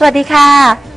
สวัสดีค่ะ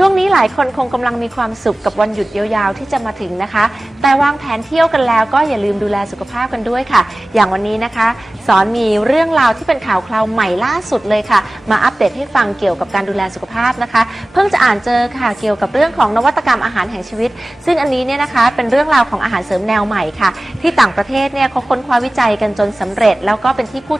ช่วงนี้หลายคนคงกำลังมีความสุขกับวันหยุดยาวๆที่จะมาถึงนะคะ แต่วางแผนเที่ยวกันแล้วก็อย่าลืมดูแลสุขภาพกันด้วยค่ะ อย่างวันนี้นะคะ สอนมีเรื่องราวที่เป็นข่าวคราวใหม่ล่าสุดเลยค่ะ มาอัปเดตให้ฟังเกี่ยวกับการดูแลสุขภาพนะคะ เพิ่งจะอ่านเจอค่ะเกี่ยวกับเรื่องของนวัตกรรมอาหารแห่งชีวิต ซึ่งอันนี้เนี่ยนะคะเป็นเรื่องราวของอาหารเสริมแนวใหม่ค่ะ ที่ต่างประเทศเนี่ยเขาค้นคว้าวิจัยกันจนสำเร็จ แล้วก็เป็นที่พูด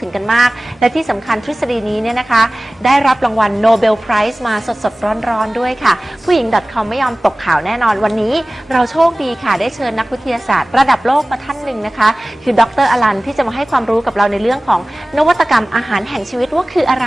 ถึงกันมาก และที่สำคัญทฤษฎีนี้เนี่ยนะคะ ได้รับรางวัลโนเบลไพรส์มาสดๆร้อนๆด้วยค่ะผู้หญิง .com ไม่ยอมตกข่าวแน่นอนวันนี้เราโชคดีค่ะ ได้เชิญนักวิทยาศาสตร์ ระดับโลกมาท่านหนึ่งนะคะ คือดรอลันที่จะมาให้ความรู้กับเราในเรื่องของนวัตกรรมอาหารแห่งชีวิตว่าคืออะไร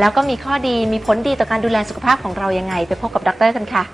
แล้วก็มีข้อดีมีผลดีต่อการดูแลสุขภาพของเรายังไง ไปพบกับดรกันค่ะ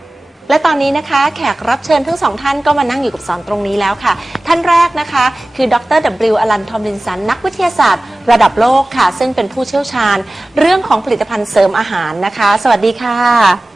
และตอนนี้นะคะแขกรับเชิญทั้งสองท่านก็มานั่งอยู่กับสอนตรงนี้แล้วค่ะ ท่านแรกนะคะ คือดร W อลันทอมลินสัน นักวิทยาศาสตร์ ระดับโลกค่ะ ซึ่งเป็นผู้เชี่ยวชาญ เรื่องของผลิตภัณฑ์เสริมอาหารนะคะ สวัสดีค่ะ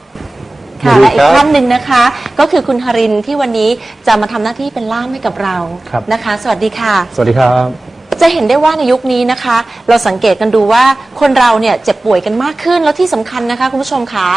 ค่ะสวัสดีและอีคกรับท่านหนึ่งนะคะ ก็คือคุณฮารินที่วันนี้จะมาทำหน้าที่เป็นล่ามให้กับเราครับ นะคะ สวัสดีค่ะ สวัสดีครับ จะเห็นได้ว่าในยุคนี้นะคะ เราสังเกตกันดูว่าคนเราเนี่ยเจ็บป่วยกันมากขึ้นแล้วที่สำคัญนะคะคุณผู้ชมคะ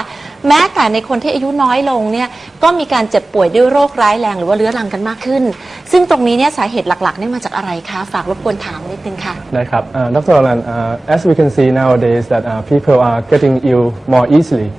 แม้แต่ในคนที่อายุน้อยลงเนี่ยก็มีการเจ็บป่วยด้วยโรคร้ายแรงหรือว่าเรื้อรังกันมากขึ้น ซึ่งตรงนี้เนี่ยสาเหตุหลักๆเนี่ยมาจากอะไรคะฝากรบกวนถามนิดนึงค่ะได้ครับ uh, Dr. Alan uh, as we can see nowadays that uh, people are getting ill more easily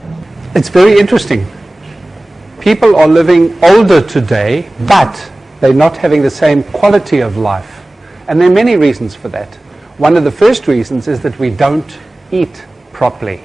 It's very interesting. People are living older today, but they're not having the same quality of life. And there are many reasons for that. One of the first reasons is that we don't eat properly.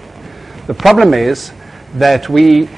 The problem is that we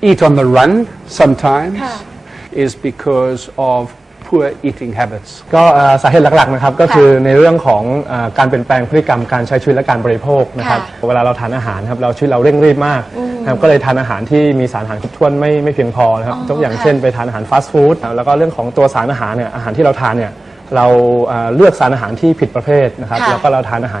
eat on the run sometimes, is because of poor eating habits. ก็เอ่อสาเหตุหลักๆนะครับก็คือในเรื่องของเออการเปลี่ยนแปลงพฤติกรรมการใช้ชีวิตและการบริโภคนะครับค่ะเวลาเราทานอาหารครับเราชีวิตเราเร่งรีบมากนะครับก็เลยทานอาหารที่มีสารอาหารครบถ้วนไม่ไม่เพียงพอนะครับอ๋อตัวอย่างค่ะเช่นไปทานอาหารฟาสต์ฟู้ดแล้วก็เรื่องของตัวสารอาหารเนี่ยอาหารที่เราทานเนี่ยเราเอ่อเลือกสารอาหารที่ผิดประเภทนะครับค่ะ แล้วก็เราทานอาหาร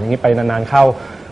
อย่างนี้ไปนานๆเข้า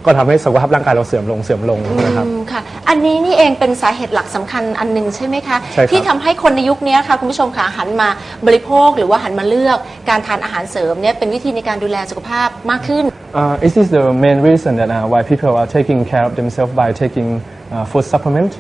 ก็ทำให้สุขภาพร่างกายเราเสื่อมลงเสื่อมลงนะครับ อืมค่ะ อันนี้นี่เองเป็นสาเหตุหลักสำคัญอันหนึ่งใช่ไหมคะ ใช่ครับ ที่ทำให้คนในยุคนี้ค่ะคุณผู้ชมค่ะหันมาบริโภคหรือว่าหันมาเลือกการทานอาหารเสริมเนี่ยเป็นวิธีในการดูแลสุขภาพมากขึ้น Uh, is this the main reason that uh, why people are taking care of themselves by taking uh, food supplement?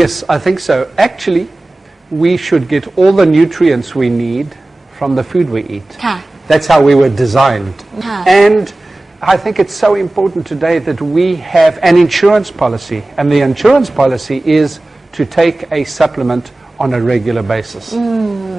Yes, I think so. Actually, we should get all the nutrients we need from the food we eat. ค่ะ That's how we were designed. Yeah. And I think it's so important today that we have an insurance policy, and the insurance policy is to take a supplement on a regular basis.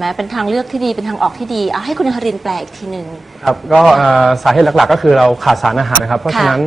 แม้เป็นทางเลือกที่ดีเป็นทางออกที่ดีเอาให้คุณฮารินแปลอีกทีหนึ่ง ครับก็เอ่อสาเหตุหลักๆ ก็คือเราขาดสารอาหารนะครับ เพราะฉะนั้น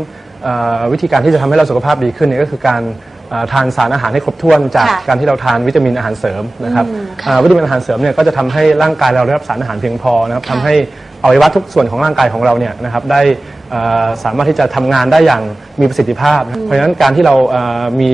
เอ่อวิธีการที่จะทำให้เราสุขภาพดีขึ้นเนี่ยก็คือการเอ่อทานสารอาหารให้ครบถ้วนจากค่ะการที่เราทานวิตามินอาหารเสริมนะครับอืมค่ะเอ่อวิตามินอาหารเสริมเนี่ยก็จะทำให้ร่างกายเราได้รับสารอาหารเพียงพอนะครับค่ะทำให้อวัยวะทุกส่วนของร่างกายของเราเนี่ยนะครับได้เอ่อ สามารถที่จะทำงานได้อย่างมีประสิทธิภาพนะเพราะฉะนั้นการที่เราเอ่อมี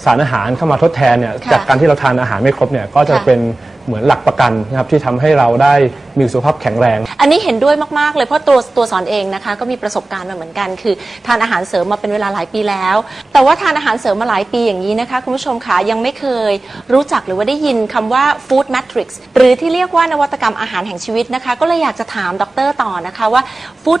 สารอาหารเข้ามาทดแทนเนี่ยค่ะจากการที่เราทานอาหารไม่ครบเนี่ยก็จะค่ะเป็นเหมือนหลักประกันนะครับที่ทำให้เราได้มีสุขภาพแข็งแรง อันนี้เห็นด้วยมากๆเลยเพราะตัวตัวสอนเองนะคะก็มีประสบการณ์มาเหมือนกัน คือทานอาหารเสริมมาเป็นเวลาหลายปีแล้ว แต่ว่าทานอาหารเสริมมาหลายปีอย่างนี้นะคะคุณผู้ชมคะยังไม่เคยรู้จักหรือว่าได้ยินคำว่า food matrix หรือที่เรียกว่านวัตกรรมอาหารแห่งชีวิตนะคะ ก็เลยอยากจะถามดรต่อนะคะว่า food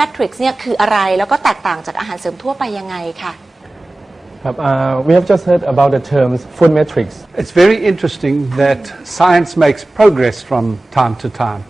matrix เนี่ยคืออะไรแล้วก็แตกต่างจากอาหารเสริมทั่วไปยังไงค่ะครับ uh, we have just heard about the terms food metrics. It's very interesting that science makes progress from time to time.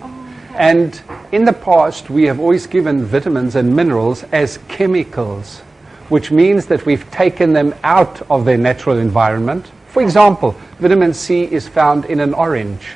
And in the past, we have always given vitamins and minerals as chemicals, which means that we've taken them out of their natural environment. For example, vitamin C is found in an orange.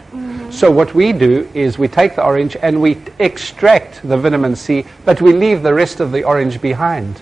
So what we do is we take the orange and we extract the vitamin C, but we leave the rest of the orange behind.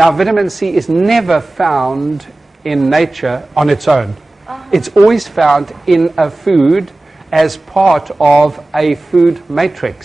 Now, vitamin C is never found in nature on its own. It's always found in a food as part of a food matrix.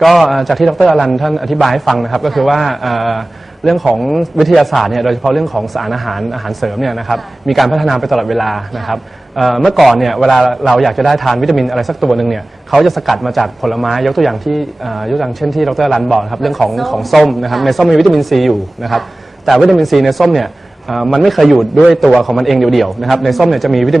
ก็เอ่อจากที่ดรอลันท่านอธิบายให้ฟังนะครับ ก็คือว่าเอ่อ เรื่องของวิทยาศาสตร์เนี่ยโดยเฉพาะเรื่องของสารอาหารอาหารเสริมเนี่ยนะครับมีการพัฒนาไปตลอดเวลานะครับเอ่อเมื่อก่อนเนี่ยเวลาเราอยากจะได้ทานวิตามินอะไรสักตัวหนึ่งเนี่ยเขาจะสกัดมาจากผลไม้ยกตัวอย่างที่เอ่อยกตัวอย่างเช่นที่ดรอลันบอกนะครับเรื่องของส้มของส้มนะครับค่ะในส้มมีวิตามินซีอยู่นะครับแต่วิตามินซีในส้มเนี่ยเอ่อมันไม่เคยอยู่ด้วยตัวของมันเองเดี่ยวๆนะครับในส้มเนี่ยจะมีวิตา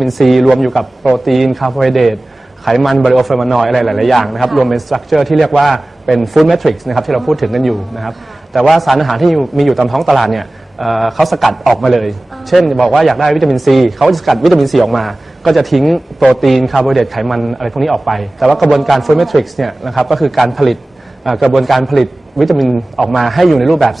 มินซีรวมอยู่กับโปรตีนคาร์โบไฮเดรต ไขมันบริโอเฟอร์มานอยด์อะไรหลาย ๆ อย่างนะครับ รวมเป็นสตรัคเจอร์ที่เรียกว่าเป็นฟู้ดแมทริกซ์นะครับที่เราพูดถึงกันอยู่นะครับ แต่ว่าสารอาหารที่มีอยู่ตามท้องตลาดเนี่ยเอ่อเขาสกัดออกมาเลย เช่นบอกว่าอยากได้วิตามินซีเขาจะสกัดวิตามินซีออกมา ก็จะทิ้งโปรตีนคาร์โบไฮเดรตไขมันอะไรพวกนี้ออกไป แต่ว่ากระบวนการฟู้ดเมทริกซ์เนี่ยนะครับก็คือการผลิตเอ่อกระบวนการผลิตวิตามินออกมาให้อยู่ในรูปแบบเ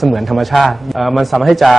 สมือนธรรมชาติเอ่อมันสามารถที่จะ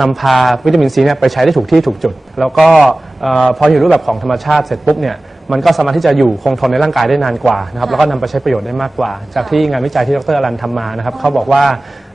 นำพาวิตามินซีเนี่ยไปใช้ได้ถูกที่ถูกจุด แล้วก็เอ่อพออยู่รูปแบบของธรรมชาติเสร็จปุ๊บเนี่ย มันก็สามารถที่จะอยู่คงทนในร่างกายได้นานกว่านะครับแล้วก็นำไปใช้ประโยชน์ได้มากกว่า จากที่งานวิจัยที่ดรอรันทำมานะครับเขาบอกว่า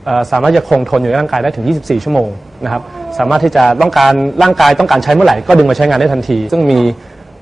เอ่อสามารถจะคงทนอยู่ในร่างกายได้ถึง 24 ชั่วโมงนะครับสามารถที่จะต้องการร่างกายต้องการใช้เมื่อไหร่ก็ดึงมาใช้งานได้ทันที ซึ่งมี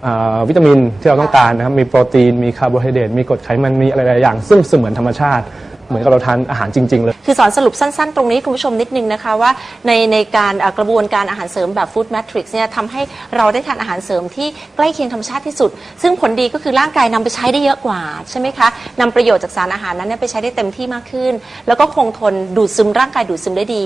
เอ่อวิตามินที่เราต้องการนะครับมีโปรตีนมีคาร์โบไฮเดรตมีกรดไขมันมีอะไรหลายๆอย่าง ซึ่งเสมือนธรรมชาติ เหมือนกับเราทานอาหารจริง ๆ เลย คือสอนสรุปสั้น ๆ ตรงนี้คุณผู้ชมนิดนึงนะคะว่าในในการเอ่อกระบวนการอาหารเสริมแบบฟู้ดแมทริกซ์เนี่ยทำให้เราได้ทานอาหารเสริมที่ใกล้เคียงธรรมชาติที่สุด ซึ่งผลดีก็คือร่างกายนำไปใช้ได้เยอะกว่า ใช่ไหมคะนำประโยชน์จากสารอาหารนั้นเนยไปใช้ได้เต็มที่มากขึ้น แล้วก็คงทนดูดซึมร่างกายดูดซึมได้ดี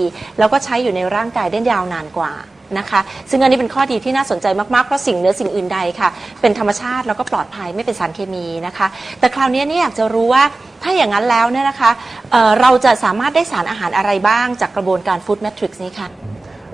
แล้วก็ใช้อยู่ในร่างกายได้ยาวนานกว่า นะคะ ซึ่งอันนี้เป็นข้อดีที่น่าสนใจมากๆ เพราะสิ่งเหนือสิ่งอื่นใดค่ะ เป็นธรรมชาติแล้วก็ปลอดภัยไม่เป็นสารเคมีนะคะ แต่คราวนี้เนี่ยอยากจะรู้ว่าถ้าอย่างนั้นแล้วเนี่ยนะคะเอ่อเราจะสามารถได้สารอาหารอะไรบ้างจากกระบวนการฟู้ดแมทริกซ์นี้ค่ะ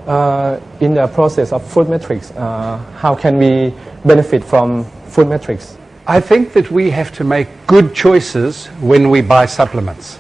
uh, in the process of food metrics, uh, how can we benefit from food metrics? I think that we have to make good choices when we buy supplements.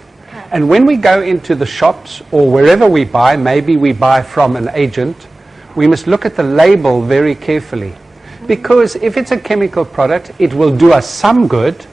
And when we go into the shops or wherever we buy, maybe we buy from an agent, we must look at the label very carefully. Because if it's a chemical product, it will do us some good,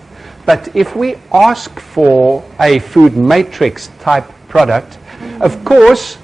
but if we ask for a food matrix type product, of course,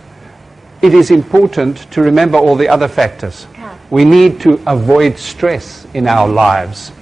it is important to remember all the other factors. We need to avoid stress in our lives.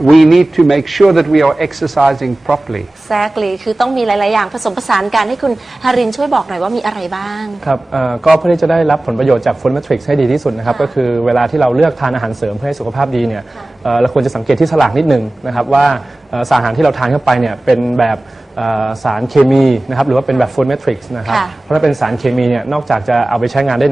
We need to make sure that we are exercising properly. exactly คือต้องมีหลาย ๆ อย่างผสมผสานกันให้คุณฮารินช่วยบอกหน่อยว่ามีอะไรบ้าง ครับเอ่อก็เพื่อที่จะได้รับผลประโยชน์จาก Food Matrix ให้ดีที่สุดนะครับก็คือเวลาที่เราเลือกทานอาหารเสริมเพื่อให้สุขภาพดีเนี่ยเอ่อเราควรจะสังเกตที่ฉลากนิดนึงนะครับว่าเอ่อสารอาหารที่เราทานเข้าไปเนี่ยเป็นแบบเอ่อสารเคมีนะครับหรือว่าเป็นแบบ Food Matrix นะครับ ค่ะ เพราะถ้าเป็นสารเคมีเนี่ยนอกจากจะเอาไปใช้งานได้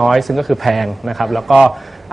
น้อย ซึ่งก็คือแพงนะครับแล้วก็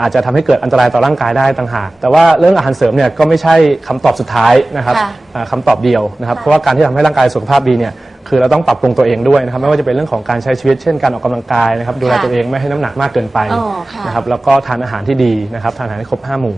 อาจจะทำให้เกิดอันตรายต่อร่างกายได้ต่างหากแต่ว่าเรื่องอาหารเสริมเนี่ยก็ไม่ใช่คำตอบสุดท้ายนะครับค่ะอ่าคำตอบเดียวนะครับ เพราะว่าการที่ทำให้ร่างกายสุขภาพดีเนี่ยคือเราต้องปรับปรุงตัวเองด้วยนะครับไม่ว่าจะเป็นเรื่องของการใช้ชีวิตเช่นการออกกำลังกายนะครับดูแลค่ะตัวเองไม่ให้น้ำหนักมากเกินไปอ๋อค่ะ นะครับแล้วก็ทานอาหารที่ดีนะครับทานอาหารให้ครบห้าหมู่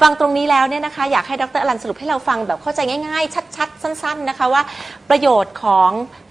ฟังตรงนี้แล้วเนี่ยนะคะ อยากให้ดรอลันสรุปให้เราฟังแบบเข้าใจง่ายๆ ชัด ๆ สั้น ๆ นะคะว่าประโยชน์ของ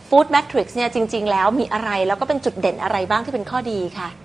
ฟู้ดแมทริกซ์เนี่ยจริง ๆ แล้วมีอะไร แล้วก็เป็นจุดเด่นอะไรบ้างที่เป็นข้อดีค่ะครับ Uh,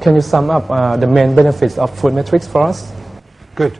can you sum up uh, the main benefits of food matrix for us Good.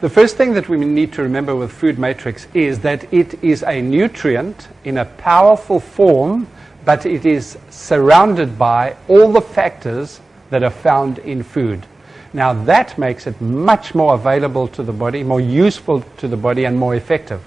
The first thing that we need to remember with food matrix is that it is a nutrient in a powerful form, but it is surrounded by all the factors that are found in food. Now that makes it much more available to the body, more useful to the body, and more effective.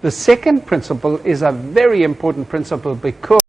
The second principle is a very important principle because